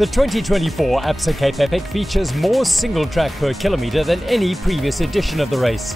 The 2024 Absa Cape Epic features more single track per kilometre than any previous edition of the race.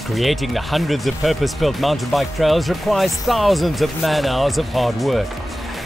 Creating the hundreds of purpose-built mountain bike trails requires thousands of man-hours of hard work.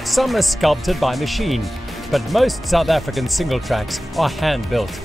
Some are sculpted by machine, but most South African single tracks are hand-built.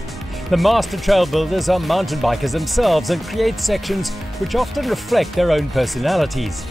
The master trail builders are mountain bikers themselves and create sections which often reflect their own personalities.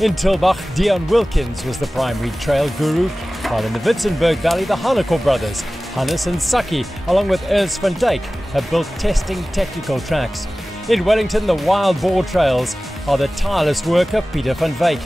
In Tulbagh, Dion Wilkins was the primary trail guru, while in the Witzenberg Valley, the Hanekom brothers, Hannes and Saki, along with Ernst van Dijk, have built testing technical tracks. In Wellington, the wild boar trails are the tireless work of Peter van Wyk.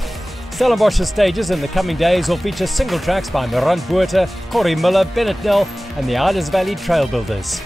Stellenbosch's stages in the coming days will feature single tracks by Morant Botha, Corey Miller, Bennett Nell, and the Idas Valley Trail Builders.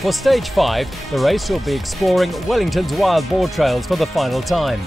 For stage 5, the race will be exploring Wellington's wild boar trails for the final time.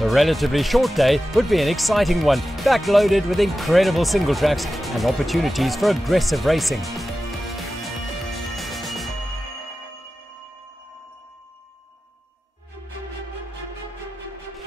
The relatively short day would be an exciting one, backloaded with incredible single tracks and opportunities for aggressive racing.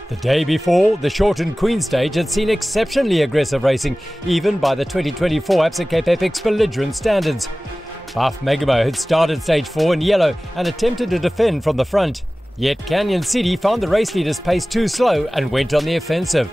The day before, the shortened Queen stage had seen exceptionally aggressive racing, even by the 2024 Absa Cape Epic's belligerent standards. Buff Megamo had started stage 4 in yellow and attempted to defend from the front. Yet Canyon SIDI found the race leader's pace too slow and went on the offensive.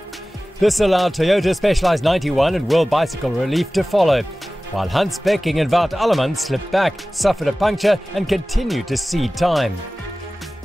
This allowed Toyota Specialized 91 and World Bicycle Relief to follow, while Hans Becking and Wout Alleman slipped back, suffered a puncture, and continued to cede time.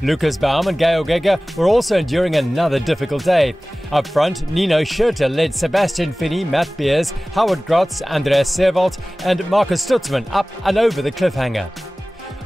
Lucas Baum and Georg Egger were also enduring another difficult day. Up front, Nino Schurter led Sebastian Fini, Matt Beers, Howard Grotts, Andreas Seewald, and Marcus Stutzmann up and over the cliffhanger.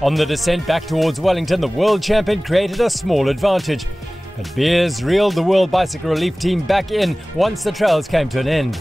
On the descent back towards Wellington, the world champion created a small advantage. But Beers reeled the World Bicycle Relief team back in once the trails came to an end.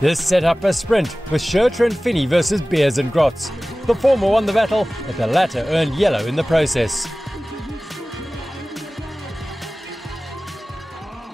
This set up a sprint with Schurter and Fini versus Beers and Grotts. The former won the battle, but the latter earned yellow in the process.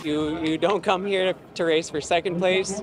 You, you don't come here to, race for second place.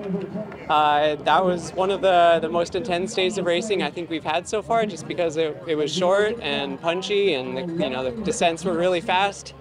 Uh, that was one of the, the most intense days of racing I think we've had so far, just because it, it was short and punchy, and the, you know the descents were really fast.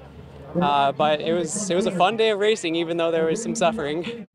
Uh, but it was it was a fun day of racing, even though there was some suffering.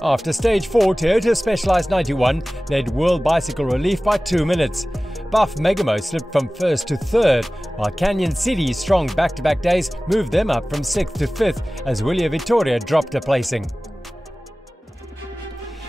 After stage 4, Toyota Specialized 91 led World Bicycle Relief by two minutes. Buff Megamo slipped from first to third, while Canyon SIDI's strong back-to-back days moved them up from sixth to fifth as Wilier Vittoria dropped a placing.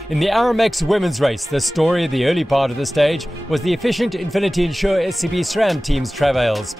In the Aramex women's race, the story of the early part of the stage was the efficient Infinity Insure SCB SRAM team's travails.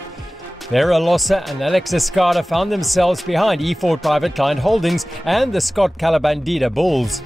Vera Looser and Alexis Skarda found themselves behind E4 Private Client Holdings and the Scott Calabandida Bulls.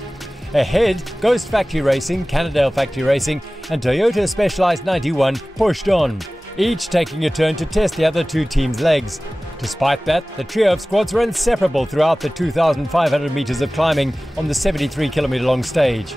Ahead, Ghost Factory Racing, Cannondale Factory Racing, and Toyota Specialized 91 pushed on, each taking a turn to test the other two teams' legs. Despite that, the trio of squads were inseparable throughout the 2,500 metres of climbing on the 73 kilometre long stage.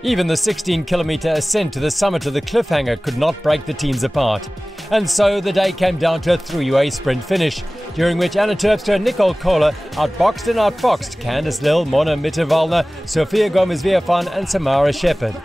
Even the 16 kilometre ascent to the summit of the cliffhanger could not break the teams apart. And so the day came down to a three-way sprint finish, during which Anne Terpstra Nicole Koller outboxed and outfoxed Candice Lill, Mona Mitterwallner, Sofia Gomez Villafañe and Samara Sheppard.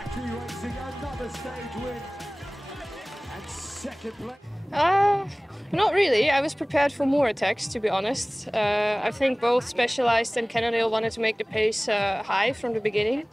Uh, not really. I was prepared for more attacks, to be honest. Uh, I think both Specialized and Cannondale wanted to make the pace uh, high from the beginning.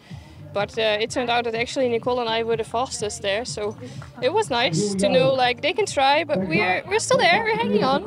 But uh, it turned out that actually Nicole and I were the fastest there, so it was nice to know like they can try, but we're we're still there, we're hanging on.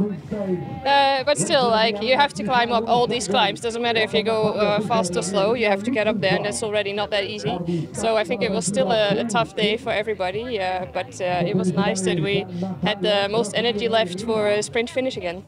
Uh, but still, like you have to climb up all these climbs. Doesn't matter if you go uh, fast or slow, you have to get up there, and that's already not that easy. So I think it was still a, a tough day for everybody, uh, but uh, it was nice that we had the most energy left for a sprint finish again.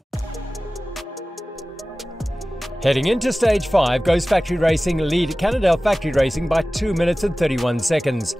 Heading into stage 5, Ghost Factory Racing lead Cannondale Factory Racing by 2 minutes and 31 seconds.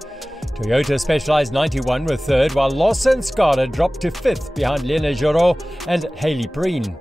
Toyota Specialized 91 were third, while Loss and Skarda dropped to fifth behind Lena Joro and Haley Preen.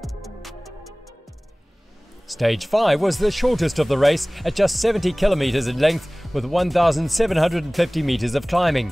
Stage 5 was the shortest of the race at just 70 kilometers in length with 1,750 meters of climbing.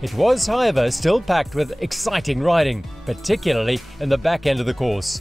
It was, however, still packed with exciting riding, particularly in the back end of the course.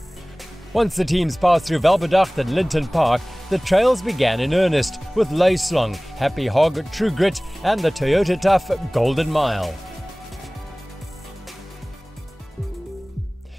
Once the teams passed through Welbedacht and Linton Park, the trails began in earnest with Leyslong, Happy Hog, True Grit, and the Toyota Tough Golden Mile.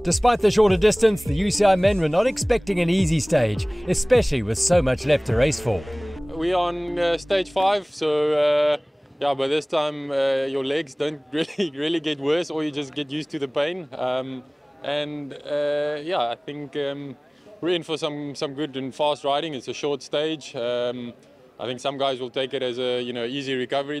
Despite the shorter distance, the UCI men were not expecting an easy stage, especially with so much left to race for. We're on uh, stage five, so uh, yeah, by this time uh, your legs don't really really get worse, or you just get used to the pain. Um, and uh, yeah, I think um, we're in for some some good and fast riding. It's a short stage. Um, I think some guys will take it as a you know easy recovery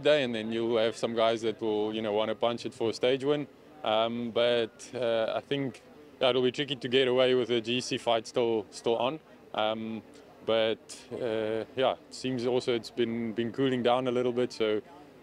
day, and then you'll have some guys that will you know want to punch it for a stage win. Um, but uh, I think yeah, it'll be tricky to get away with the GC fight still still on. Um, but uh, yeah, it seems also it's been been cooling down a little bit, so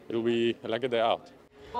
it'll be like a day out.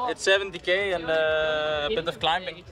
It's 70k and uh, a bit of climbing.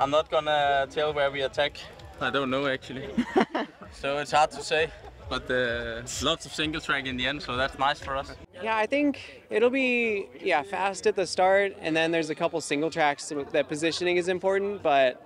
I'm not gonna tell where we attack. I don't know actually. so it's hard to say. But uh, lots of single track in the end, so that's nice for us. Yeah, I think it'll be yeah fast at the start, and then there's a couple single tracks that positioning is important. But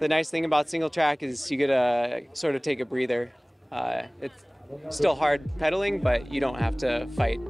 the nice thing about single track is you get to sort of take a breather. Uh, it's still hard pedaling, but you don't have to fight.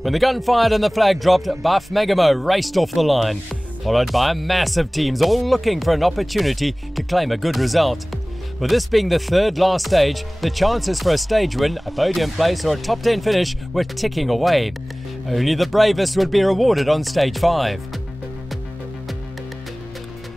When the gun fired and the flag dropped, Buff Megamo raced off the line, followed by a massive teams all looking for an opportunity to claim a good result. With this being the third last stage, the chances for a stage win, a podium place, or a top 10 finish were ticking away. Only the bravest would be rewarded on stage 5.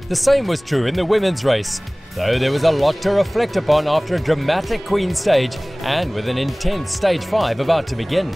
The same was true in the women's race, though there was a lot to reflect upon after a dramatic Queen stage and with an intense stage 5 about to begin.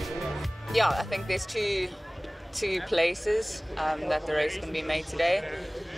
Yeah, I think there's two two places um, that the race can be made today.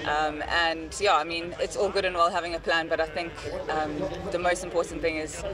Um, and yeah, I mean, it's all good and well having a plan, but I think um, the most important thing is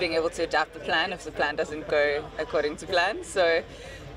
being able to adapt the plan if the plan doesn't go according to plan. So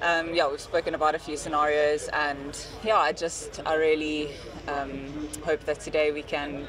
um, yeah, we've spoken about a few scenarios, and yeah, I just I really um, hope that today we can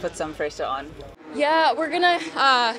put some pressure on. Yeah, we're gonna uh,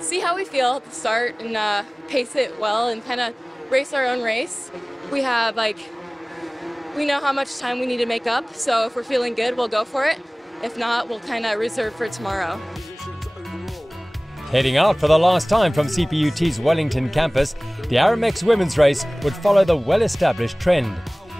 see how we feel at the start and uh, pace it well and kind of race our own race. We have like we know how much time we need to make up, so if we're feeling good, we'll go for it. If not, we'll kind of reserve for tomorrow. Heading out for the last time from CPUT's Wellington campus, the Aramex women's race would follow the well-established trend.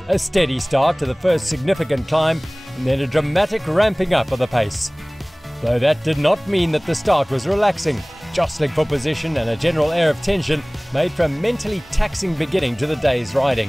A steady start to the first significant climb, and then a dramatic ramping up of the pace. Though that did not mean that the start was relaxing. Jostling for position and a general air of tension made for a mentally taxing beginning to the day's riding.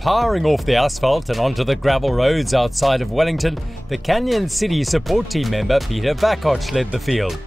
Powering off the asphalt and onto the gravel roads outside of Wellington, the Canyon SIDI support team member Peter Vakoch led the field,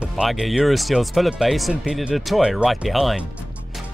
with Tiger Eurosteel's Philip Bass and Peter du Toit right behind.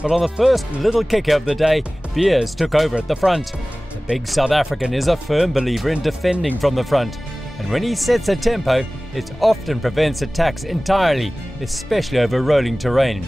But on the first little kicker of the day, Beers took over at the front. The big South African is a firm believer in defending from the front, and when he sets a tempo, it often prevents attacks entirely, especially over rolling terrain.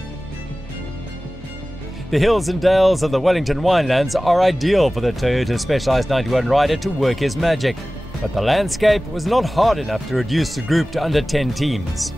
The hills and dales of the Wellington winelands are ideal for the Toyota Specialized 91 rider to work his magic, but the landscape was not hard enough to reduce the group to under 10 teams.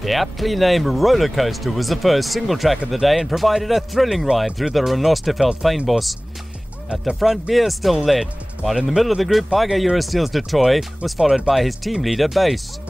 The aptly named Roller Coaster was the first single track of the day and provided a thrilling ride through the Renosterveld Fynbos. At the front, Beer still led, while in the middle of the group, Tiger Eurosteel's Du Toit was followed by his team leader, Bass.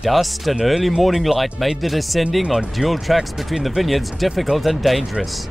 Dust and early morning light made the descending on dual tracks between the vineyards difficult and dangerous.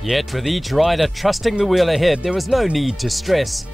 Yet, with each rider trusting the wheel ahead, there was no need to stress.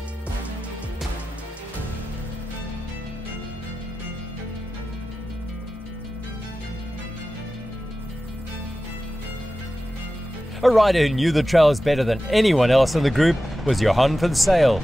A rider who knew the trails better than anyone else in the group was Johan van Zyl.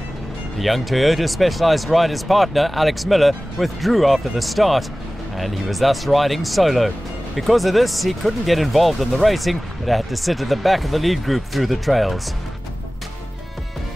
The young Toyota Specialized rider's partner, Alex Miller, withdrew after the start, and he was thus riding solo. Because of this, he couldn't get involved in the racing, but had to sit at the back of the lead group through the trails.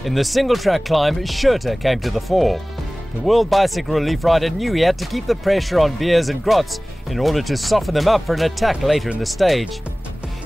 In the single track climb, Schurter came to the fore. The World Bicycle Relief rider knew he had to keep the pressure on Beers and Grotts in order to soften them up for an attack later in the stage.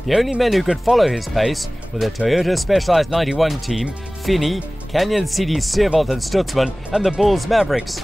The only men who could follow his pace were the Toyota Specialized 91 team, Fini, Canyon SIDI Seewald and Stutzmann, and the Bulls Mavericks.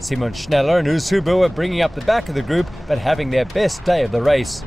Simon Schneller and Urs Huber were bringing up the back of the group but having their best day of the race.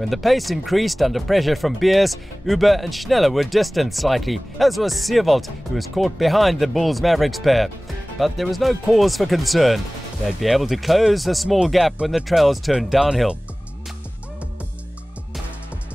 When the pace increased under pressure from Beers, Huber and Schneller were distanced slightly, as was Seewald, who was caught behind the Bulls Mavericks pair. But there was no cause for concern. They'd be able to close the small gap when the trails turned downhill.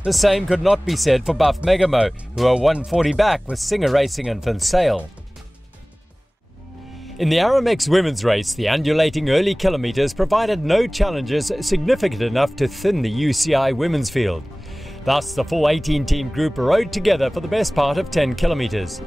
The same could not be said for Buff Megamo, who are 140 back with Singer Racing and Sale. In the Aramex women's race, the undulating early kilometres provided no challenges significant enough to thin the UCI women's field. Thus, the full 18 team group rode together for the best part of 10 kilometres.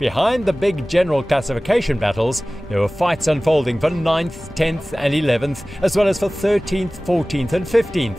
Behind the big general classification battles, there were fights unfolding for 9th, 10th, and 11th, as well as for 13th, 14th, and 15th.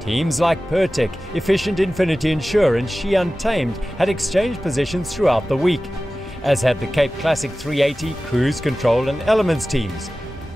Teams like Pertec, Efficient Infinity Insure and She Untamed had exchanged positions throughout the week, as had the Cape Classic 380, Cruise Control and Elements teams.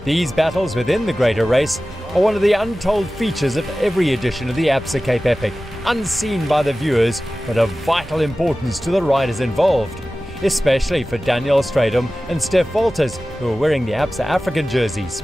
These battles within the greater race are one of the untold features of every edition of the Absa Cape Epic, unseen by the viewers but of vital importance to the riders involved, especially for Danielle Strydom and Steph Walters, who are wearing the Absa African jerseys.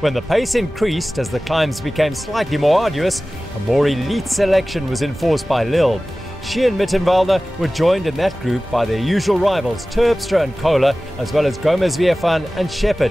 When the pace increased as the climbs became slightly more arduous, a more elite selection was enforced by Lill. She and Mitterwallner were joined in that group by their usual rivals Terpstra and Koller, as well as Gomez Villafañe and Sheppard.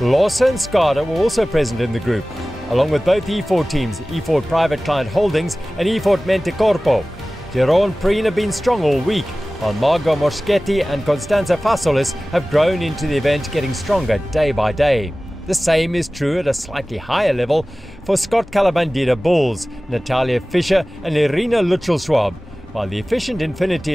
Lawson and Skarda were also present in the group, along with both E4 teams, E4 Private Client Holdings and E4 Mente Corpo. Jeroen Preen have been strong all week, while Margot Moschetti and Constanza Fasolis have grown into the event, getting stronger day by day. The same is true at a slightly higher level for Scott Calabandida Bulls, Natalia Fischer and Irina Lutzelschwab, while the efficient Infinity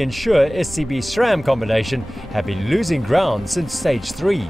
Insure SCB SRAM combination have been losing ground since stage 3.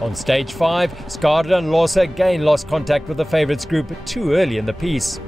On stage 5, Skarda and Looser again lost contact with the favourites group too early in the piece.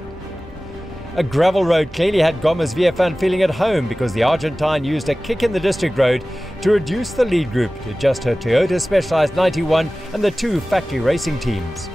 A gravel road clearly had Gomez Villafañe feeling at home because the Argentine used a kick in the district road to reduce the lead group to just her Toyota Specialized 91 and the two factory racing teams.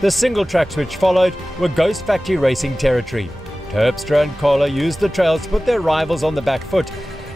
The single tracks which followed were Ghost Factory Racing territory. Terpstra and Koller used the trails to put their rivals on the back foot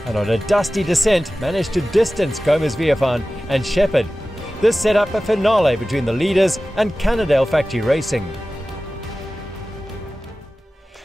and on a dusty descent managed to distance Gomez Villafañe and Sheppard. This set up a finale between the leaders and Cannondale Factory Racing.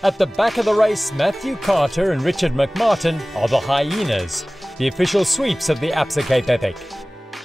At the back of the race, Matthew Carter and Richard McMartin are the Hyenas, the official sweeps of the Absa Cape Epic.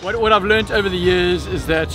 What, what I've learned over the years is that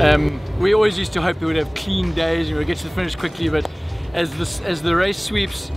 um, we always used to hope we would have clean days and we would get to the finish quickly, but as, this, as the race sweeps,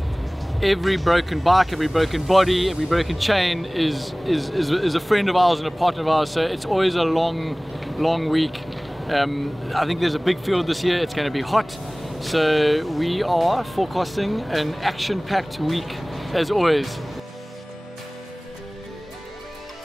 every broken bike, every broken body, every broken chain is, is, is, is a friend of ours and a partner of ours, so it's always a long, long week. Um, I think there's a big field this year, it's going to be hot. So we are forecasting an action-packed week as always.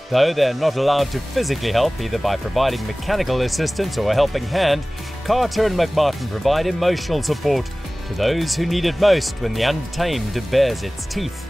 Though they're not allowed to physically help either by providing mechanical assistance or a helping hand, Carter and McMartin provide emotional support to those who need it most when the untamed bares its teeth.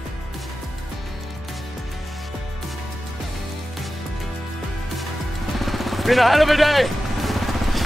It's been a hell of a day.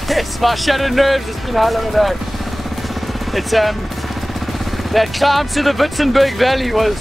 Yes, my shattered nerves, it's been a hell of a day. It's um that climb to the Witzenberg Valley was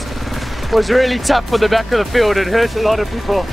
was really tough for the back of the field. It hurt a lot of people.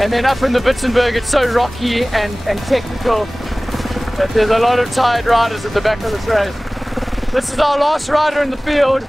And then up in the Witzenberg, it's so rocky and, and technical that there's a lot of tired riders at the back of this race. This is our last rider in the field.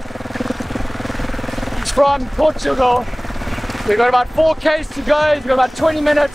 He's from Portugal. We've got about 4Ks to go. He's got about 20 minutes.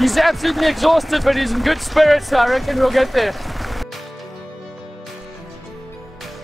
He's absolutely exhausted, but he's in good spirits, so I reckon we'll get there.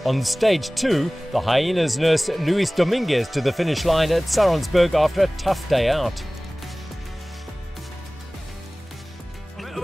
On stage two, the Hyenas nursed Luis Dominguez to the finish line at Saronsberg after a tough day out.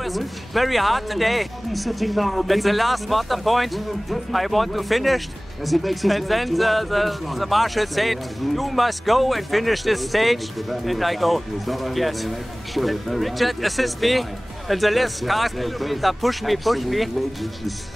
Was very hard today. It's the last water point. I want to finish And then the, the, the marshal said, you must go and finish this stage. And I go, yes. Richard assist me. And the last cast kilometer push me, push me.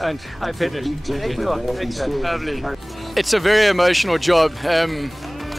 And I finished. It's a very emotional job. Um,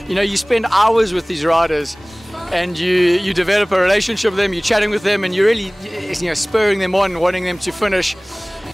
you know, you spend hours with these riders and you, you develop a relationship with them, you're chatting with them, and you're really you know, spurring them on, wanting them to finish.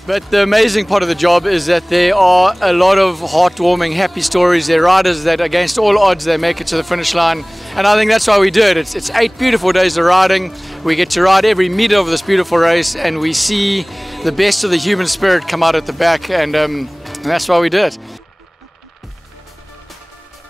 But the amazing part of the job is that there are a lot of heartwarming, happy stories. There are riders that, against all odds, they make it to the finish line. And I think that's why we do it. It's, it's eight beautiful days of riding. We get to ride every meter of this beautiful race, and we see the best of the human spirit come out at the back, and, um, and that's why we do it.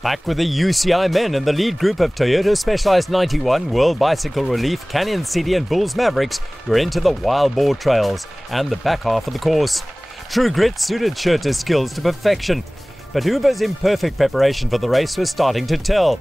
Back with the UCI men in the lead group of Toyota Specialized 91, World Bicycle Relief, Canyon SIDI and Bulls Mavericks were into the wild boar trails and the back half of the course. True grit suited Schurter's skills to perfection, but Huber's imperfect preparation for the race was starting to tell.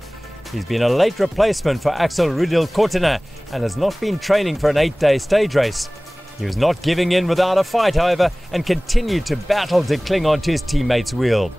He's been a late replacement for Axel Rudil Kortener and has not been training for an eight-day stage race. He was not giving in without a fight, however, and continued to battle to cling onto his teammate's wheel.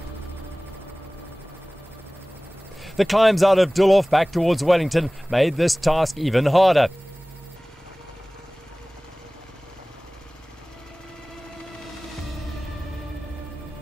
The climbs out of Doolhof back towards Wellington made this task even harder.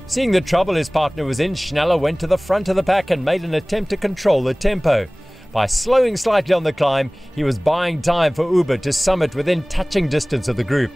Seeing the trouble his partner was in, Schneller went to the front of the pack and made an attempt to control the tempo. By slowing slightly on the climb, he was buying time for Huber to summit within touching distance of the group.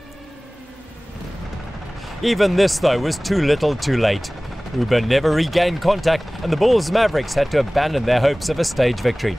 Even this, though, was too little too late. Huber never regained contact, and the Bulls Mavericks had to abandon their hopes of a stage victory.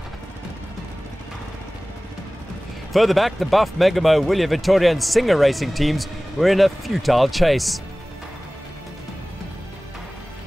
Further back, the Buff Megamo, Wilier Vittoria, and Singer racing teams were in a futile chase.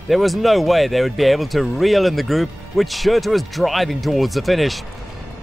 There was no way they would be able to reel in the group, which Schurter was driving towards the finish.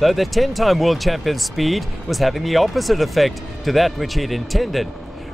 Though the 10 time world champion speed was having the opposite effect to that which he had intended.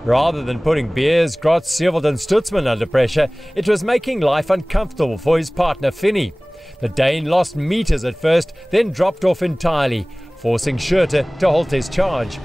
Rather than putting Beers, Grotts, Seewald and Stutzmann under pressure, it was making life uncomfortable for his partner Fini. The Dane lost meters at first, then dropped off entirely, forcing Schurter to halt his charge.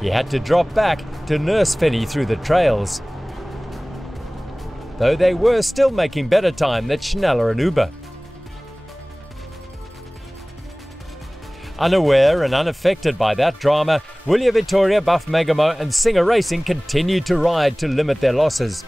He had to drop back to nurse Fini through the trails. Though they were still making better time than Schneller and Huber. Unaware and unaffected by that drama, Wilier Vittoria, Buff Megamo and Singer Racing continued to ride to limit their losses.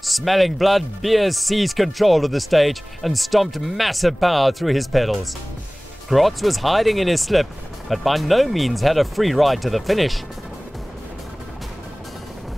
Smelling blood, Beers seized control of the stage and stomped massive power through his pedals. Grotts was hiding in his slip, but by no means had a free ride to the finish.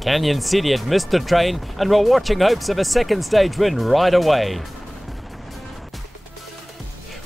Canyon SIDI had missed the train and were watching hopes of a second stage win right away.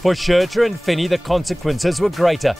For Schurter and Fini, the consequences were greater.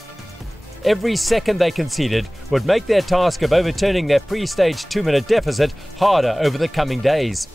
Every second they conceded would make their task of overturning their pre stage two minute deficit harder over the coming days.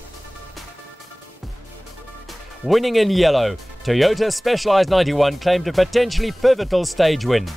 Winning in yellow, Toyota Specialized 91 claimed a potentially pivotal stage win.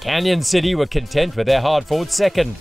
Canyon SIDI were content with their hard fought second.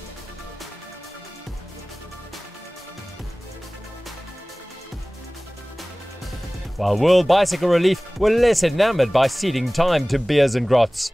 While World Bicycle Relief were less enamoured by ceding time to Beers and Grotts.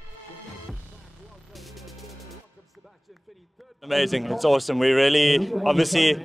Amazing, it's awesome. We really, obviously,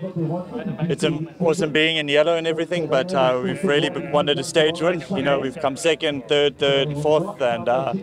it's awesome being in yellow and everything, but uh, we've really wanted a stage win. You know, we've come second, third, third, fourth, and uh,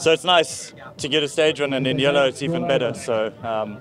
so it's nice to get a stage win, and in yellow it's even better. So um,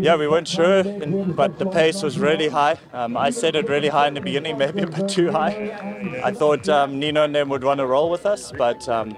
yeah, we weren't sure, but the pace was really high. Um, I set it really high in the beginning, maybe a bit too high. I thought um, Nino and them would want to roll with us, but um,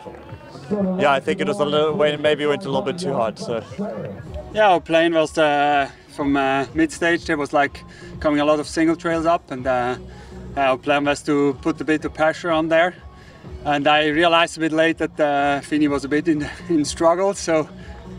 yeah, I think it was a little maybe went a little bit too hard. So yeah, our plane was uh, from uh, mid stage. There was like coming a lot of single trails up, and uh, our plan was to put a bit of pressure on there and I realized a bit late that uh, Fini was a bit in, in struggle, so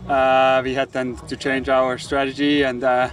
uh, we had then to change our strategy and uh,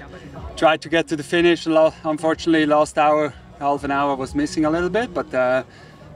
try to get to the finish. Unfortunately, last hour, half an hour was missing a little bit, but uh,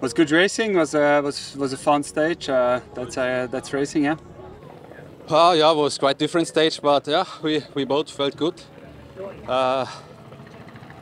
was good racing. was uh, was was a fun stage. Uh, that's uh, that's racing, yeah. Uh, yeah, it was quite different stage, but yeah, we, we both felt good. Uh,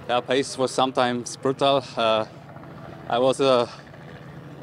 yeah, pace was sometimes brutal. Uh, I was a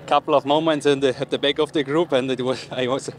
couple of moments in the, at the back of the group and it was, I was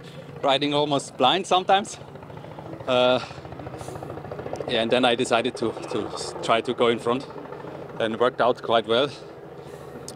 riding almost blind sometimes. Uh, yeah, and then I decided to, to try to go in front and worked out quite well.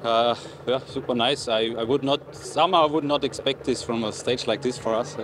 Uh, yeah, super nice. I, I would not, somehow would not expect this from a stage like this for us.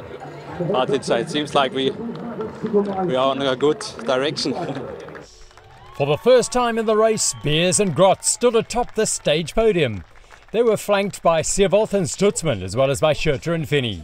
But it's, it seems like we, we are on a good direction. For the first time in the race, Beers and Grotts stood atop the stage podium. They were flanked by Seewald and Stutzmann, as well as by Schurter and Fini.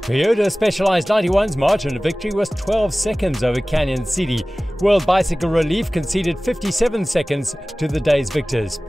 Toyota Specialized 91's margin of victory was 12 seconds over Canyon SIDI. World Bicycle Relief conceded 57 seconds to the day's victors.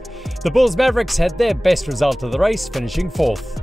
The Bulls Mavericks had their best result of the race, finishing fourth.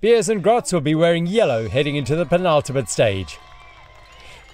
Beers and Grotts will be wearing yellow heading into the penultimate stage.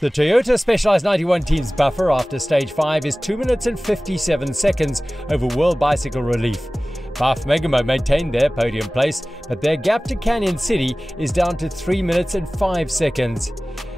The Toyota Specialized 91 team's buffer after stage 5 is 2 minutes and 57 seconds over World Bicycle Relief. Buff Megamo maintained their podium place, but their gap to Canyon SIDI is down to 3 minutes and 5 seconds.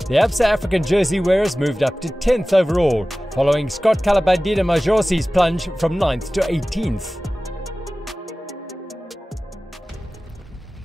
The Absa African jersey wearers moved up to 10th overall, following Scott Calabandida Majorsi's plunge from 9th to 18th.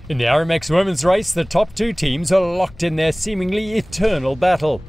In the Aramex women's race, the top two teams are locked in their seemingly eternal battle.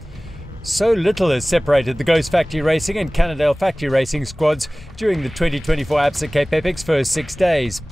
So little has separated the Ghost Factory Racing and Cannondale Factory Racing squads during the 2024 ABSA Cape Epic's first six days.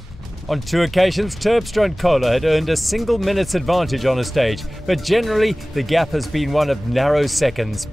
On two occasions, Terpstra and Koller had earned a single minute's advantage on a stage, but generally the gap has been one of narrow seconds.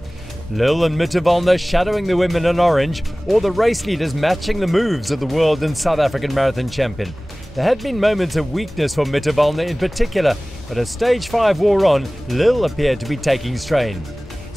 Lill and Mitterwallner shadowing the women in orange, or the race leaders matching the moves of the world and South African marathon champion. There had been moments of weakness for Mitterwallner in particular, but as stage 5 wore on, Lill appeared to be taking strain.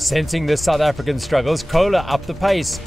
Sensing the South African struggles, Koller upped the pace,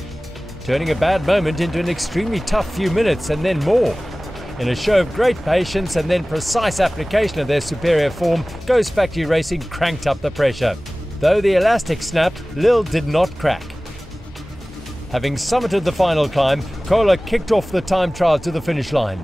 turning a bad moment into an extremely tough few minutes and then more. In a show of great patience and then precise application of their superior form, Ghost Factory Racing cranked up the pressure. Though the elastic snapped, Lill did not crack. Having summited the final climb, Koller kicked off the time trial to the finish line.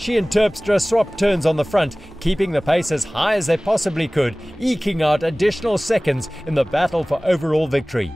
She and Terpstra swapped turns on the front, keeping the pace as high as they possibly could, eking out additional seconds in the battle for overall victory.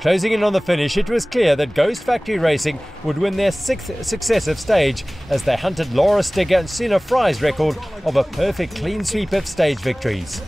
Closing in on the finish, it was clear that Ghost Factory Racing would win their sixth successive stage as they hunted Laura Stigger and Sina Frei's record of a perfect clean sweep of stage victories.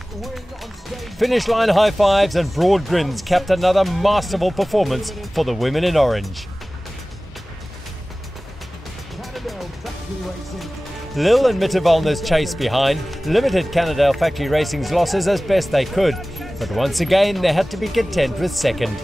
Finish line high fives and broad grins capped another masterful performance for the women in orange. Lill and Mitterwallner's chase behind limited Cannondale Factory Racing's losses as best they could, but once again they had to be content with second.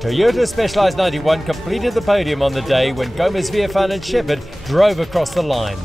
Toyota Specialized 91 completed the podium on the day when Gomez Villafañe and Sheppard drove across the line.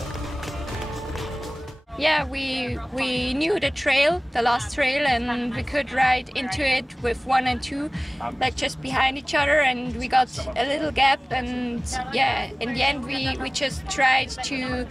Yeah, we we knew the trail, the last trail, and we could ride into it with one and two, like just behind each other, and we got a little gap. And yeah, in the end, we we just tried to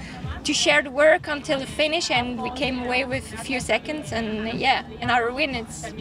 to share the work until the finish, and we came away with a few seconds. And yeah, in our win, it's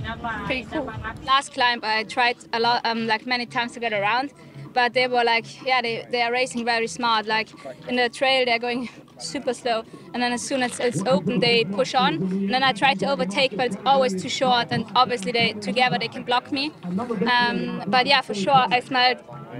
pretty cool. Last climb, I tried a lot, um, like many times to get around but they were like, yeah, they, they are racing very smart. Like in the trail, they're going super slow. And then as soon as it's open, they push on. And then I try to overtake, but it's always too short. And obviously, they together they can block me. Um, but yeah, for sure, I smelled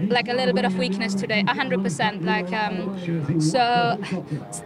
like a little bit of weakness today, 100%. Like um, so,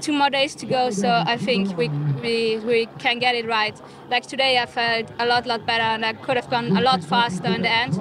two more days to go. So I think we we we can get it right. Like today, I felt a lot lot better, and I could have gone a lot faster in the end.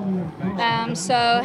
Um, so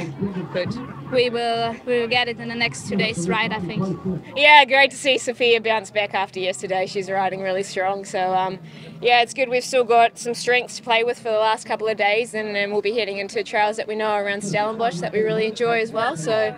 good. We will we will get it in the next two days, right? I think. Yeah, great to see Sofia bounce back after yesterday. She's riding really strong. So um, yeah, it's good. We've still got some strengths to play with for the last couple of days, and then we'll be heading into trails that we know around Stellenbosch that we really enjoy as well. So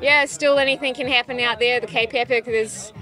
yeah, still anything can happen out there. The Cape Epic, there's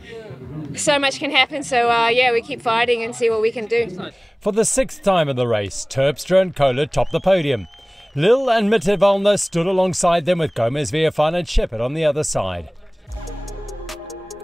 so much can happen. So uh, yeah, we keep fighting and see what we can do. For the sixth time in the race, Terpstra and Koller top the podium. Lill and Mitterwallner stood alongside them with Gomez Villafañe and Sheppard on the other side.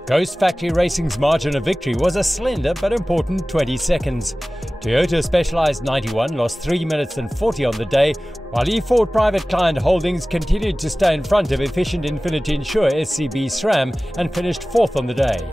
Ghost Factory Racing's margin of victory was a slender but important 20 seconds. Toyota Specialized 91 lost 3 minutes and 40 on the day, while E4 Private Client Holdings continued to stay in front of Efficient Infinity Insure SCB SRAM and finished fourth on the day.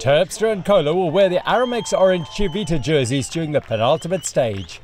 Terpstra and Koller will wear the Aramex orange Chivita jerseys during the penultimate stage.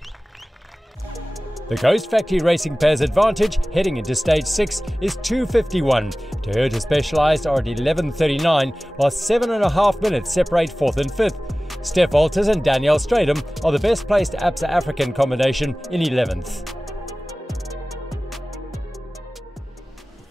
The Ghost Factory Racing pair's advantage heading into stage 6 is 2.51. Toyota Specialized are at 11.39, while 7.5 minutes separate 4th and 5th. Steph Walters and Danielle Strydom are the best placed Absa African combination in 11th.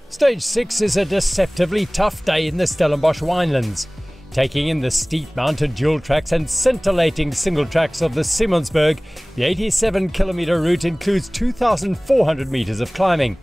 Stage 6 is a deceptively tough day in the Stellenbosch winelands. Taking in the steep mountain dual tracks and scintillating single tracks of the Simonsberg, the 87 kilometer route includes 2,400 meters of climbing.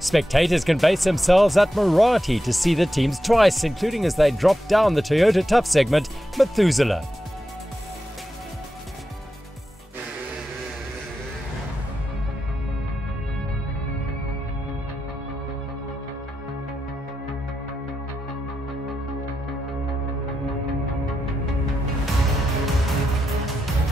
Spectators can base themselves at Muratie to see the teams twice, including as they drop down the Toyota Tough segment, Methuselah.